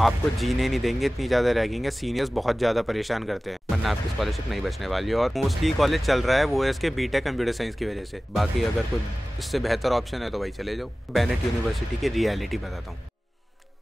आपको जीने नहीं देंगे, इतनी ज़्यादा रैगिंग है। सीनियर्स बहुत ज़्यादा परेशान करते हैं। वरना आपकी स्कॉलरशिप नहीं बचने वाली है। और मोस्टली कॉलेज चल रहा है, वो है इसके बीटेक कंप्यूटर साइंस की वजह से। बाकी अगर कोई, इससे बेहतर ऑप्शन है तो भाई चले जाओ। बैनेट यूनिवर्सिटी की रियलिटी बताता हूँ।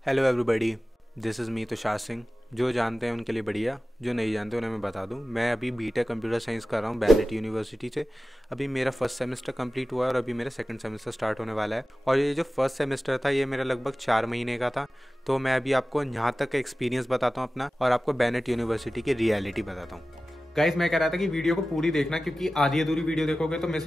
Hello everybody this is me Tushar Singh जो जानते हैं उनके लिए बढ़िया, जो नहीं जानते उन्हें मैं बता दूँ। मैं अभी बीटेक कंप्यूटर साइंस कर रहा हूँ बैलेट यूनिवर्सिटी से। अभी मेरा फ़र्स्ट सेमेस्टर कंप्लीट हुआ है और अभी मेरा सेकंड सेमेस्टर स्टार्ट होने वाला है। और ये जो फ़र्स्ट सेमेस्टर था, ये मेरा लगभग चार महीने का था। तो मैं अभी आपको यहाँ तक एक्सपीरियंस बताता हूँ अपना और आपको बैनेट यूनिवर्सिटी की रियलिटी बताता हूँ। गाइस मैं कह रहा था कि वीडियो को पूरी देखना क्योंकि आधी अधूरी वीडियो देखोगे तो मिस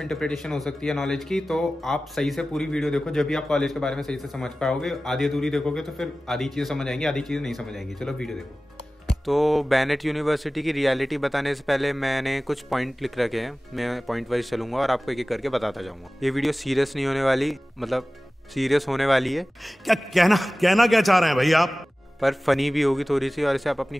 इंटरप्रिटेशन हो सकती है नॉलेज की तो आप सही से पूरी वीडियो देखो। जब भी आप कॉलेज के बारे में सही से समझ पाओगे आधी अधूरी देखोगे तो फिर आधी चीज़ें समझ आएँगी आधी चीज़ें नहीं समझ आएँगी। चलो वीडियो देखो। तो बैनेट यूनिवर्सिटी की रियलिटी बताने से पहले मैंने कुछ पॉइंट लिख रखे हैं। मैं पॉइंट वाइज चलूँगा और आपको एक एक करके बताता जाऊँगा। ये वीडियो सीरियस नहीं होने वाली मतलब सीरियस होने वाली है। क्या कहना कहना क्या चाह रहे हैं भाई आप? पर फनी भी होगी थोड़ी सी और इसे आप अपनी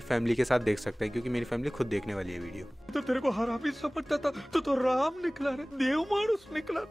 फैमिली के साथ देख सकते हैं क्योंकि मेरी फैमिली खुद देखने वाली है वीडियो। तो तेरे को हरामी समझता था तो तो राम निकला रे देव मानुस निकला।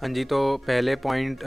हाँ जी तो पहले पॉइंट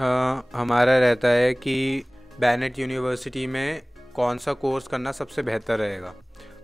हमारा रहता है कि बैनेट यूनिवर्सिटी में कौन सा कोर्स करना सबसे बेहतर रहेगा।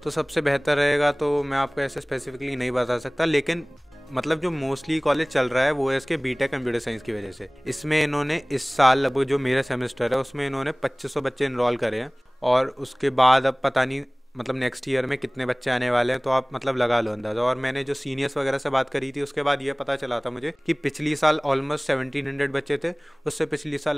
तो सबसे बेहतर रहेगा तो मैं आपको ऐसे स्पेसिफिकली नहीं बता सकता लेकिन मतलब जो मोस्टली कॉलेज चल रहा है, वो है इसके बीटेक कंप्यूटर साइंस की वजह से। इसमें इन्होंने इस साल लगभग जो मेरा सेमेस्टर है, उसमें इन्होंने 2500 बच्चे इनरोल करे हैं और उसके बाद अब पता नहीं मतलब नेक्स्ट ईयर में कितने बच्चे आने वाले हैं तो आप मतलब लगा लो अंदाज़ा। और मैंने जो सीनियर्स वगैरह से बात करी थी, उसके बाद ये पता चला था मुझे कि पिछली साल ऑलमोस्ट सेवनटीन हंड्रेड बच्चे थे, उससे पिछली साल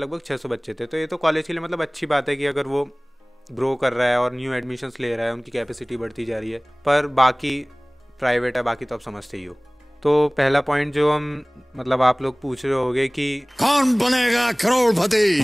लगभग छः सौ बच्चे थे। तो ये तो कॉलेज के लिए मतलब अच्छी बात है कि अगर वो ग्रो कर रहा है और न्यू एडमिशन्स ले रहा है, उनकी कैपेसिटी बढ़ती जा रही है। पर बाकी प्राइवेट है, बाकी तो आप समझते ही हो। तो पहला पॉइंट जो हम मतलब आप लोग पूछ रहे होगे कि कौन बनेगा करोड़पति?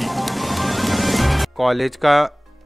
कॉलेज का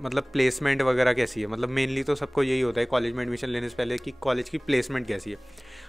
मतलब प्लेसमेंट वगैरह कैसी है? मतलब मेनली तो सबको यही होता है कॉलेज में एडमिशन लेने से पहले कि कॉलेज की प्लेसमेंट कैसी है।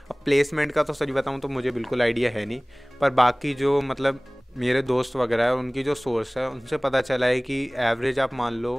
अब प्लेसमेंट का तो सच बताऊँ तो मुझे बिल्कुल आइडिया है नहीं पर बाकी जो मतलब मेरे दोस्त वगैरह है उनकी जो सोर्स है उनसे पता चला है कि एवरेज आप मान लो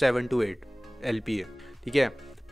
seven to eight L P A ठीक है?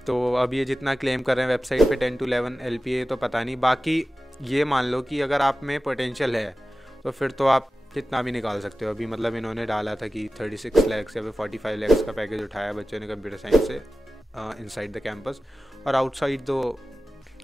तो अब ये जितना क्लेम कर रहे हैं वेबसाइट पे ten to eleven L P A तो पता नहीं। बाकी ये मान लो कि अगर आप में पोटेंशियल है तो फिर तो आप कितना भी निकाल सकते हो। अभी मतलब इन्होंने डाला था कि थर्टी सिक्स लैक्स या फिर फोर्टी फाइव लैक्स का पैकेज उठाया बच्चों ने कंप्यूटर साइंस से इनसाइड द कैंपस और आउटसाइड तो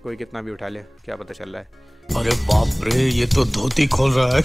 कोई कितना भी उठा ले क्या पता चल रहा है। अरे बाप रे ये तो धोती खोल रहा है।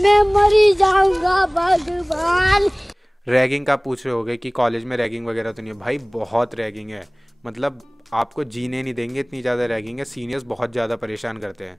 मैं मरी जाऊँगा भगवान। रैगिंग का पूछ रहे होगे कि कॉलेज में रैगिंग वगैरह तो नहीं है। भाई बहुत रैगिंग है। मतलब आपको जीने नहीं देंगे इतनी ज़्यादा रैगिंग है सीनियर्स बहुत ज़्यादा परेशान करते हैं।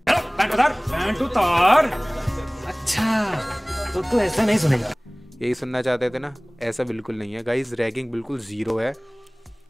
अच्छा तो तू ऐसा नहीं सुनेगा। यही सुनना चाहते थे ना? ऐसा बिल्कुल नहीं है। गाइज़ रैगिंग बिल्कुल ज़ीरो है।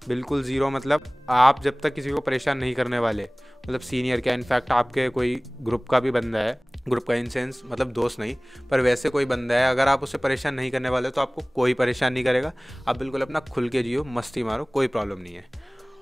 बिल्कुल ज़ीरो मतलब आप जब तक किसी को परेशान नहीं करने वाले मतलब सीनियर क्या इनफैक्ट आपके कोई ग्रुप का भी बंदा है ग्रुप का इन सेंस मतलब दोस्त नहीं पर वैसे कोई बंदा है अगर आप उसे परेशान नहीं करने वाले तो आपको कोई परेशान नहीं करेगा। आप बिल्कुल अपना खुल के जियो मस्ती मारो कोई प्रॉब्लम नहीं है।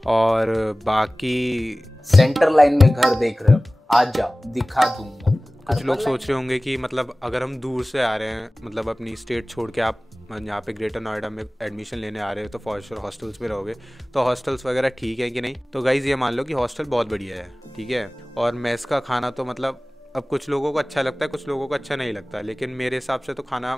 और बाकी सेंटर लाइन में घर देख रहे हो। आज जाओ दिखा दूँगा। कुछ लोग सोच रहे होंगे कि मतलब अगर हम दूर से आ रहे हैं मतलब अपनी स्टेट छोड़ के आप यहाँ पे ग्रेटर नोएडा में एडमिशन लेने आ रहे हो तो फॉर श्योर हॉस्टल्स में रहोगे। तो हॉस्टल्स वगैरह ठीक है कि नहीं? तो गाइज़ ये मान लो कि हॉस्टल बहुत बढ़िया है ठीक है? और मेस का खाना तो मतलब अब कुछ लोगों को अच्छा लगता है कुछ लोगों को अच्छा नहीं लगता लेकिन मेरे हिसाब से तो खाना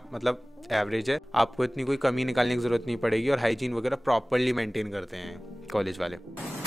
मतलब एवरेज है। आपको इतनी कोई कमी निकालने की ज़रूरत नहीं पड़ेगी और हाइजीन वगैरह प्रॉपरली मेंटेन करते हैं कॉलेज वाले।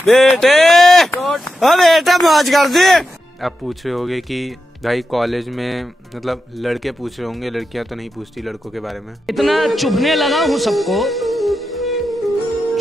बेटे! बेटा मौज कर दी। आप पूछ रहे होगे कि भाई कॉलेज में मतलब लड़के पूछ रहे होंगे लड़कियाँ तो नहीं पूछती लड़कों के बारे में। इतना चुभने लगा हूँ सबको।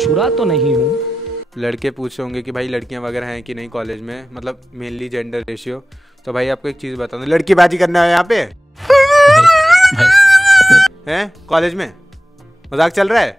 छुरा तो नहीं हूँ। लड़के पूछ रहे होंगे कि भाई लड़कियाँ वगैरह हैं कि नहीं कॉलेज में? मतलब मेनली जेंडर रेशियो तो भाई आपको एक चीज़ बता दो लड़की बाजी करने है यहाँ पे? है? कॉलेज में? मज़ाक चल रहा है?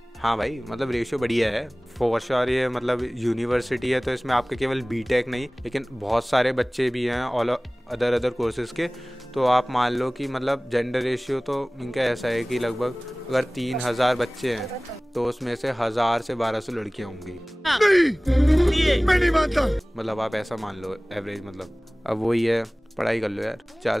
हाँ भाई मतलब रेशियो बढ़िया है। फोर श्योर ये मतलब यूनिवर्सिटी है तो इसमें आपके केवल बीटेक नहीं लेकिन बहुत सारे बच्चे भी हैं ऑल अदर अदर कोर्सेज के तो आप मान लो कि मतलब जेंडर रेशियो तो इनका ऐसा है कि लगभग अगर तीन हज़ार बच्चे हैं तो उसमें से हज़ार से बारह सौ लड़कियाँ होंगी नहीं मैं नहीं मानता मतलब आप ऐसा मान लो एवरेज मतलब अब वही है पढ़ाई कर लो यार चार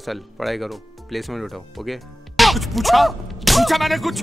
साल पढ़ाई करो प्लेसमेंट उठाओ ओके कुछ पूछा पूछा मैंने कुछ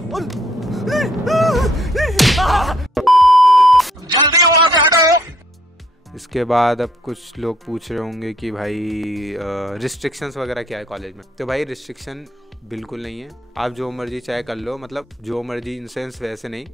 इसके बाद अब कुछ लोग पूछ रहे होंगे कि भाई रिस्ट्रिक्शंस वगैरह क्या है कॉलेज में? तो भाई रिस्ट्रिक्शन बिल्कुल नहीं है। आप जो मर्ज़ी चाहे कर लो मतलब जो मर्ज़ी इन सेंस वैसे नहीं।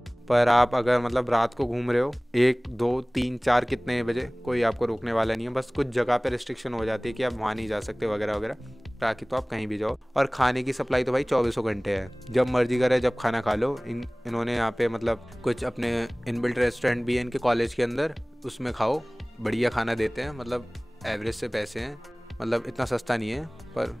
पर आप अगर मतलब रात को घूम रहे हो, एक, दो, तीन, चार कितने बजे कोई आपको रोकने वाला नहीं है, बस कुछ जगह पे रिस्ट्रिक्शन हो जाती है कि आप वहाँ नहीं जा सकते वगैरह वगैरह। ताकि तो आप कहीं भी जाओ। और खाने की सप्लाई तो भाई चौबीसों घंटे है। जब मर्ज़ी करे, जब खाना खा लो। इन, इन्होंने यहाँ पे मतलब कुछ अपने इनबिल्ट रेस्टोरेंट भी है इनके कॉलेज के अंदर, उसमें खाओ। बढ़िया खाना देते हैं। मतलब एवरेज से पैसे हैं। मतलब इतना सस्ता नहीं है, पर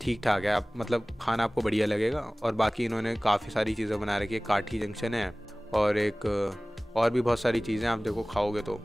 ठीक ठाक है। आप मतलब खाना आपको बढ़िया लगेगा। और बाकी इन्होंने काफ़ी सारी चीज़ें बना रखी है। काठी जंक्शन है। और एक, और भी बहुत सारी चीज़ें आप देखो खाओगे तो।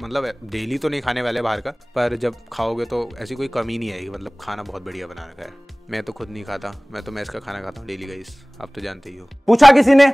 मतलब डेली तो नहीं खाने वाले बाहर का, पर जब खाओगे तो ऐसी कोई कमी नहीं आएगी मतलब खाना बहुत बढ़िया बना रखा है। मैं तो खुद नहीं खाता, मैं तो मैं इसका खाना खाता हूँ डेली गाइस आप तो जानते ही हो। पूछा किसी ने?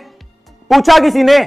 पूछा किसी ने?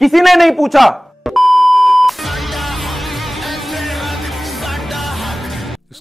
किसी ने नहीं पूछा?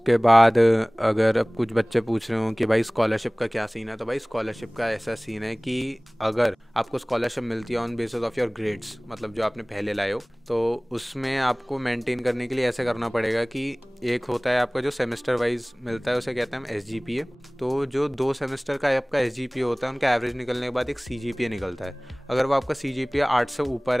उसके बाद, अगर अब कुछ बच्चे पूछ रहे हो कि भाई स्कॉलरशिप का क्या सीन है तो भाई स्कॉलरशिप का ऐसा सीन है कि अगर आपको स्कॉलरशिप मिलती है on basis of your grades मतलब जो आपने पहले लाए हो तो उसमें आपको मेंटेन करने के लिए ऐसे करना पड़ेगा कि एक होता है आपका जो सेमेस्टर वाइज मिलता है, उसे कहते हैं हम एस तो जो दो सेमेस्टर का आपका एसजीपीए होता है, उनका एवरेज निकलने के बाद एक सीजीपीए निकलता है। अगर वो आपका सी जी आठ से ऊपर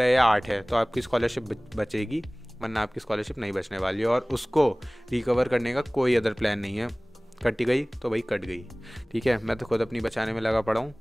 है या आठ है तो आपकी स्कॉलरशिप बचेगी। वरना आपकी स्कॉलरशिप नहीं बचने वाली है और उसको रिकवर करने का कोई अदर प्लान नहीं है। कट गई तो भाई कट गई। ठीक है, मैं तो खुद अपनी बचाने में लगा पड़ा हूँ।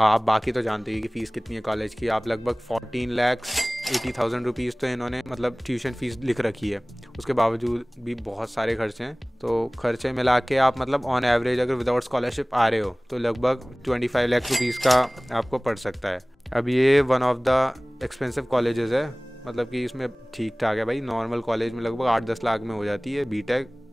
आप बाकी तो जानते ही कि फ़ीस कितनी है कॉलेज की। आप लगभग fourteen lakhs eighty thousand rupees तो इन्होंने मतलब ट्यूशन फ़ीस लिख रखी है। उसके बावजूद भी बहुत सारे खर्चे हैं। तो खर्चे मिला के आप मतलब ऑन एवरेज अगर विदाउट स्कॉलरशिप आ रहे हो तो लगभग ट्वेंटी फाइव लैख रुपीज़ का आपको पड़ सकता है। अब ये one of the expensive colleges है। मतलब कि इसमें ठीक ठाक है भाई। नॉर्मल कॉलेज में लगभग आठ दस लाख में हो जाती है बी टेक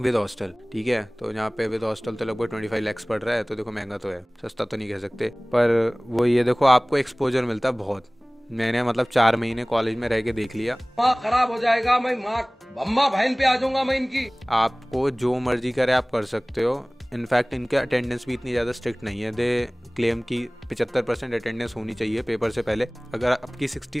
विद हॉस्टल ठीक है? तो यहाँ पे विद हॉस्टल तो लगभग ट्वेंटी फाइव लैक्स पड़ रहा है तो देखो महँगा तो है सस्ता तो नहीं कह सकते। पर वो ये देखो आपको एक्सपोजर मिलता है बहुत। मैंने मतलब चार महीने कॉलेज में रह के देख लिया। माँ खराब हो जाएगा मैं माँ अम्मा बहन पे आ जाऊँगा मैं इनकी। आपको जो मर्ज़ी करे आप कर सकते हो। इनफैक्ट इनके अटेंडेंस भी इतनी ज़्यादा स्ट्रिक्ट नहीं है। दे क्लेम की पिचहत्तर परसेंट अटेंडेंस होनी चाहिए पेपर से पहले। अगर आपकी sixty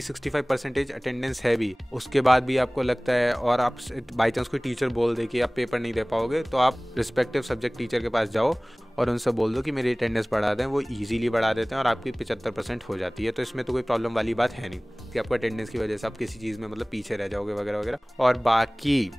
sixty five percentage attendance है भी, उसके बाद भी आपको लगता है और आप बाई चांस कोई टीचर बोल दे कि आप पेपर नहीं दे पाओगे तो आप रिस्पेक्टिव सब्जेक्ट टीचर के पास जाओ और उनसे बोल दो कि मेरी अटेंडेंस बढ़ा दें। वो ईजिली बढ़ा देते हैं और आपकी पिचहत्तर परसेंट हो जाती है। तो इसमें तो कोई प्रॉब्लम वाली बात है नहीं कि आपको अटेंडेंस की वजह से आप किसी चीज़ में मतलब पीछे रह जाओगे वगैरह वगैरह। और बाकी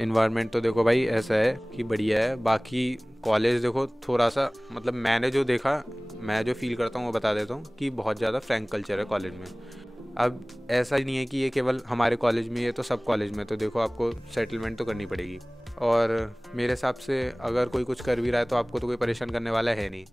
इन्वायरमेंट तो देखो भाई ऐसा है कि बढ़िया है। बाकी कॉलेज देखो थोड़ा सा मतलब मैंने जो देखा, मैं जो फील करता हूँ, वो बता देता हूँ कि बहुत ज़्यादा फ्रैंक कल्चर है कॉलेज में। अब ऐसा ही नहीं है कि ये केवल हमारे कॉलेज में है तो सब कॉलेज में तो देखो आपको सेटलमेंट तो करनी पड़ेगी। और मेरे हिसाब से अगर कोई कुछ कर भी रहा है तो आपको तो कोई परेशान करने वाला है नहीं।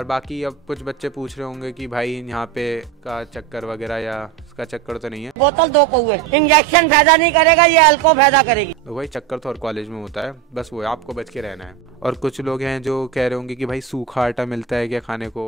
और बाकी अब कुछ बच्चे पूछ रहे होंगे कि भाई यहाँ पे का चक्कर वगैरह या इसका चक्कर तो नहीं है। बोतल दो कौए इंजेक्शन फ़ायदा नहीं करेगा ये अल्को फ़ायदा करेगी। तो भाई चक्कर तो हर कॉलेज में होता है। बस वो आपको बच के रहना है। और कुछ लोग हैं जो कह रहे होंगे कि भाई सूखा आटा मिलता है क्या खाने को?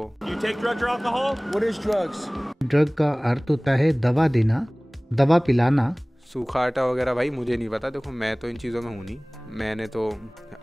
ड्रग का अर्थ होता है दवा देना दवा पिलाना। सूखा आटा वगैरह भाई मुझे नहीं पता। देखो मैं तो इन चीज़ों में हूँ नहीं। मैंने तो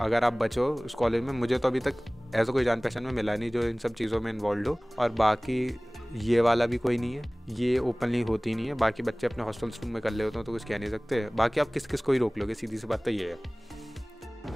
अगर आप बचो उस कॉलेज में मुझे तो अभी तक ऐसा कोई जान पहचान में मिला नहीं जो इन सब चीज़ों में इन्वॉल्व हो। और बाकी ये वाला भी कोई नहीं है। ये ओपनली होती नहीं है। बाकी बच्चे अपने हॉस्टल रूम में कर ले होते हैं तो कुछ कह नहीं सकते। बाकी आप किस किस को ही रोक लोगे? सीधी सी बात तो ये है।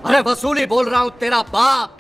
अरे वसूली बोल रहा हूँ तेरा बाप।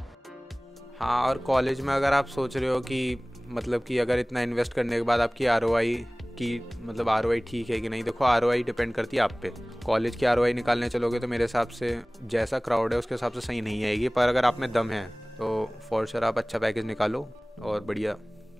हाँ और कॉलेज में अगर आप सोच रहे हो कि मतलब कि अगर इतना इन्वेस्ट करने के बाद आपकी आरओआई की मतलब आरओआई ठीक है कि नहीं? देखो आरओआई डिपेंड करती है आप पे। कॉलेज की आर निकालने चलोगे तो मेरे हिसाब से जैसा क्राउड है उसके हिसाब से सही नहीं आएगी। पर अगर आप में दम है तो फॉर श्योर आप अच्छा पैकेज निकालो और बढ़िया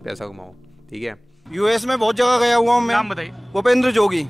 पैसा कमाओ। ठीक है? यूएस में बहुत जगह गया हुआ हूँ मैं। बताइए। भूपेंद्र जोगी।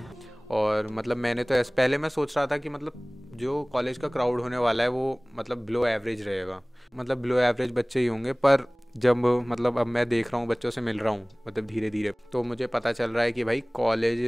और मतलब मैंने तो ऐसे पहले मैं सोच रहा था कि मतलब जो कॉलेज का क्राउड होने वाला है वो मतलब बिलो एवरेज रहेगा। मतलब बिलो एवरेज बच्चे ही होंगे पर जब मतलब अब मैं देख रहा हूँ, बच्चों से मिल रहा हूँ मतलब धीरे धीरे तो मुझे पता चल रहा है कि भाई कॉलेज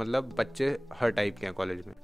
मतलब बच्चे हर टाइप के हैं कॉलेज में।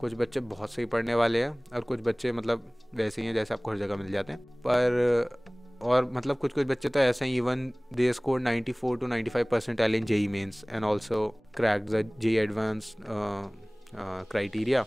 कुछ बच्चे बहुत सही पढ़ने वाले हैं और कुछ बच्चे मतलब वैसे ही हैं जैसे आपको हर जगह मिल जाते हैं। पर, और मतलब कुछ कुछ बच्चे तो ऐसे हैं even they score 94 to 95 percentile in JEE Mains and also crack the JEE advance criteria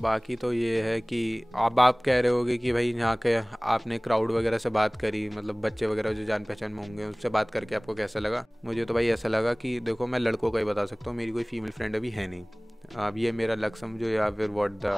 बाकी तो ये है कि अब आप कह रहे होगे कि भाई यहाँ के आपने क्राउड वगैरह से बात करी मतलब बच्चे वगैरह जो जान पहचान में होंगे, उससे बात करके आपको कैसा लगा? मुझे तो भाई ऐसा लगा कि देखो मैं लड़कों का ही बता सकता हूँ, मेरी कोई फीमेल फ्रेंड अभी है नहीं। अब ये मेरा लक समझो या फिर वॉट द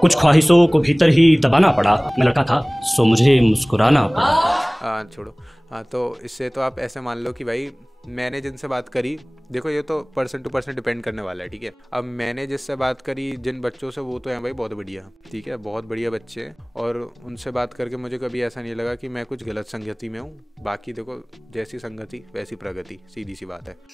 कुछ ख्वाहिशों को भीतर ही दबाना पड़ा। मैं लड़का था सो मुझे मुस्कुराना पड़ा। हाँ छोड़ो। हाँ तो इससे तो आप ऐसे मान लो कि भाई मैंने जिनसे बात करी देखो ये तो पर्सन टू पर्सन डिपेंड करने वाला है ठीक है? अब मैंने जिससे बात करी जिन बच्चों से वो तो हैं भाई बहुत बढ़िया ठीक है? बहुत बढ़िया बच्चे हैं और उनसे बात करके मुझे कभी ऐसा नहीं लगा कि मैं कुछ गलत संगति में हूँ। बाकी देखो जैसी संगति वैसी प्रगति सीधी सी बात है।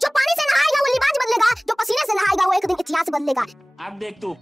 जो पानी से नहाएगा वो लिबास बदलेगा जो पसीने से नहाएगा वो एक दिन इतिहास बदलेगा। अब देख तू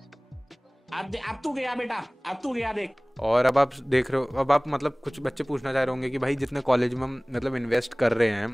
अब अब तू गया बेटा, अब तू गया देख। और अब आप देख रहे हो, अब आप मतलब कुछ बच्चे पूछना चाह रहे होंगे कि भाई जितने कॉलेज में हम मतलब इन्वेस्ट कर रहे हैं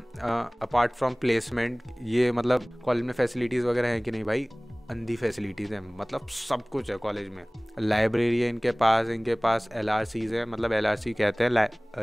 अपार्ट फ्रॉम प्लेसमेंट ये मतलब कॉलेज में फैसिलिटीज़ वगैरह हैं कि नहीं भाई? अंधी फैसिलिटीज़ हैं मतलब सब कुछ है कॉलेज में। लाइब्रेरी है इनके पास इनके पास एल है मतलब एल आर सी कहते हैं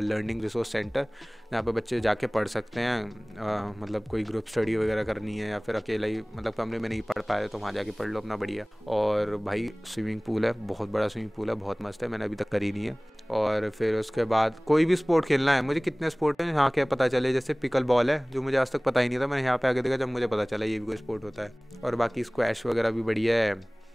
लर्निंग रिसोर्स सेंटर जहाँ पे बच्चे जाके पढ़ सकते हैं आ, मतलब कोई ग्रुप स्टडी वगैरह करनी है या फिर अकेला ही मतलब कमरे में नहीं पढ़ पा रहे तो वहाँ जाके पढ़ लो अपना बढ़िया। और भाई स्विमिंग पूल है बहुत बड़ा स्विमिंग पूल है बहुत मस्त है मैंने अभी तक करी नहीं है। और फिर उसके बाद कोई भी स्पोर्ट खेलना है मुझे कितने स्पोर्ट हैं यहाँ के पता चले जैसे पिकल बॉल है जो मुझे आज तक पता ही नहीं था मैंने यहाँ पे आगे देखा जब मुझे पता चला ये भी कोई स्पोर्ट होता है। और बाकी स्क्वैश वगैरह भी बढ़िया है।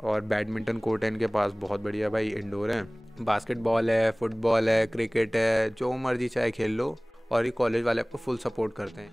और बैडमिंटन कोर्ट है इनके पास, बहुत बढ़िया भाई इंडोर है। बास्केटबॉल है फुटबॉल है क्रिकेट है, जो मर्ज़ी चाहे खेल लो, और ये कॉलेज वाले आपको फुल सपोर्ट करते हैं।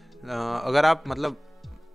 अगर आप मतलब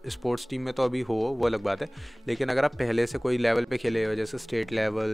स्पोर्ट्स टीम में तो अभी हो, वो अलग बात है, लेकिन अगर आप पहले से कोई लेवल पे खेले हो, जैसे स्टेट लेवल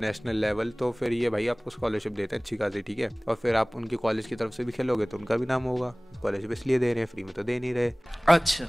नेशनल लेवल तो फिर ये भाई आपको स्कॉलरशिप देते हैं अच्छी खासी, ठीक है? और फिर आप उनकी कॉलेज की तरफ़ से भी खेलोगे तो उनका भी नाम होगा। स्कॉलरशिप इसलिए दे रहे हैं फ्री में तो दे नहीं रहे। अच्छा।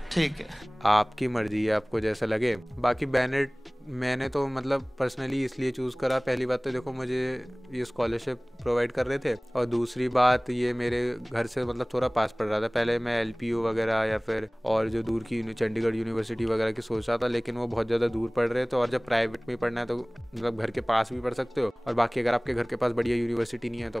ठीक है। आपकी मर्ज़ी है, आपको जैसा लगे। बाकी बैनेट मैंने तो मतलब पर्सनली इसलिए चूज़ करा। पहली बात तो देखो, मुझे ये स्कॉलरशिप प्रोवाइड कर रहे थे। और दूसरी बात, ये मेरे घर से मतलब थोड़ा पास पड़ रहा था। पहले मैं एल वगैरह या फिर और जो दूर की चंडीगढ़ यूनिवर्सिटी वगैरह की सोच रहा था, लेकिन वो बहुत ज़्यादा दूर पड़ रहे थे और जब प्राइवेट में पढ़ना है तो मतलब घर के पास भी पढ़ सकते हो। और बाकी अगर आपके घर के पास बढ़िया यूनिवर्सिटी नहीं है तो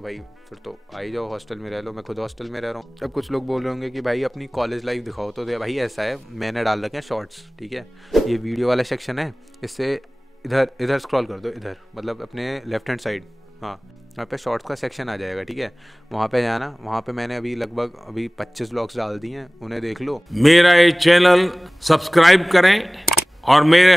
भाई फिर तो आई जाओ हॉस्टल में रह लो। मैं खुद हॉस्टल में रह रहा हूँ। अब कुछ लोग बोल रहे होंगे कि भाई, अपनी कॉलेज लाइफ दिखाओ। तो भाई ऐसा है, मैंने डाल रखे हैं शॉर्ट्स ठीक है? ये वीडियो वाला सेक्शन है, इससे इधर इधर स्क्रॉल कर दो, इधर मतलब अपने लेफ़्ट हैंड साइड हाँ वहाँ पे शॉर्ट्स का सेक्शन आ जाएगा, ठीक है? वहाँ पे जाना, वहाँ पे मैंने अभी लगभग अभी 25 ब्लॉग्स डाल दिए हैं, उन्हें देख लो। मेरा ये चैनल सब्सक्राइब करें और मेरे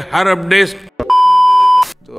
हर अपडेट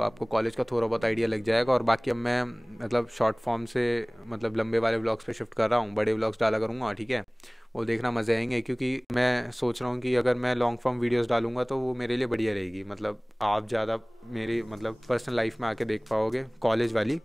आपको कॉलेज का थोड़ा बहुत आइडिया लग जाएगा और बाकी अब मैं मतलब शॉर्ट फॉर्म से मतलब लंबे वाले ब्लॉग्स पे शिफ्ट कर रहा हूँ। बड़े ब्लॉग्स डाला करूँगा, ठीक है? वो देखना मज़े आएँगे क्योंकि मैं सोच रहा हूँ कि अगर मैं लॉन्ग फॉर्म वीडियोस डालूँगा तो वो मेरे लिए बढ़िया रहेगी। मतलब आप ज़्यादा मेरी मतलब पर्सनल लाइफ में आके देख पाओगे कॉलेज वाली।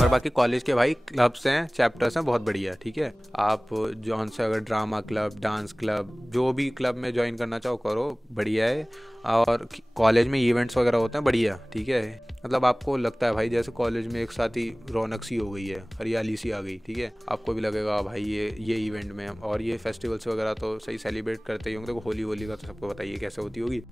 और बाकी कॉलेज के भाई क्लब्स हैं चैप्टर्स हैं, बहुत बढ़िया, ठीक है? आप जॉन से अगर ड्रामा क्लब डांस क्लब जो भी क्लब में ज्वाइन करना चाहो करो, बढ़िया है। और कॉलेज में इवेंट्स वगैरह होते हैं, बढ़िया, ठीक है? मतलब आपको लगता है भाई, जैसे कॉलेज में एक साथ ही रौनक सी हो गई है, हरियाली सी आ गई, ठीक है? आपको भी लगेगा भाई, ये ये इवेंट में और ये फेस्टिवल्स वगैरह तो सही सेलिब्रेट करते ही होंगे। देखो होली होली का तो सबको बताइए कैसे होती होगी।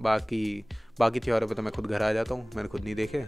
बाकी बाकी त्योहारों पर तो मैं खुद घर आ जाता हूँ, मैंने खुद नहीं देखे।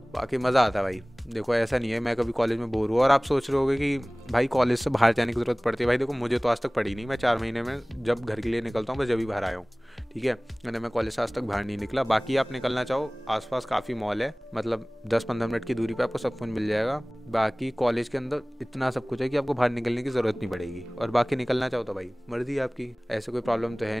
बाकी मज़ा आता है भाई। देखो, ऐसा नहीं है, मैं कभी कॉलेज में बोर हुआ और आप सोच रहे होगे कि भाई कॉलेज से बाहर जाने की ज़रूरत पड़ती है। भाई देखो, मुझे तो आज तक पड़ी नहीं। मैं चार महीने में जब घर के लिए निकलता हूँ बस जब भी बाहर आया हूँ। ठीक है? मैंने, मैं कॉलेज से आज तक बाहर नहीं निकला। बाकी आप निकलना चाहो, आसपास काफ़ी मॉल है। मतलब दस पंद्रह मिनट की दूरी पर आपको सब कुछ मिल जाएगा। बाकी कॉलेज के अंदर इतना सब कुछ है कि आपको बाहर निकलने की ज़रूरत नहीं पड़ेगी। और बाकी निकलना चाहो तो भाई, मर्ज़ी आपकी। ऐसे कोई प्रॉब्लम तो है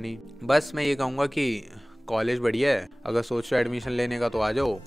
नहीं। बस मैं ये कहूँगा कि कॉलेज बढ़िया है। अगर सोच रहे एडमिशन लेने का तो आ जाओ।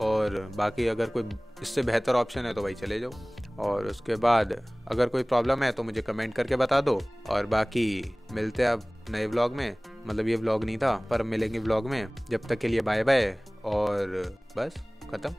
और बाकी अगर कोई इससे बेहतर ऑप्शन है तो भाई चले जाओ। और उसके बाद अगर कोई प्रॉब्लम है तो मुझे कमेंट करके बता दो। और बाकी मिलते हैं अब नए व्लॉग में। मतलब ये व्लॉग नहीं था, पर मिलेंगे व्लॉग में। जब तक के लिए बाय बाय। और बस, ख़त्म।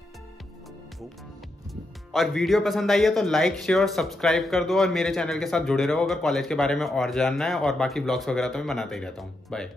और वीडियो पसंद आई है तो लाइक शेयर और सब्सक्राइब कर दो। और मेरे चैनल के साथ जुड़े रहो। अगर कॉलेज के बारे में और जानना है और बाकी ब्लॉग्स वगैरह तो मैं बनाता ही रहता हूँ। बाय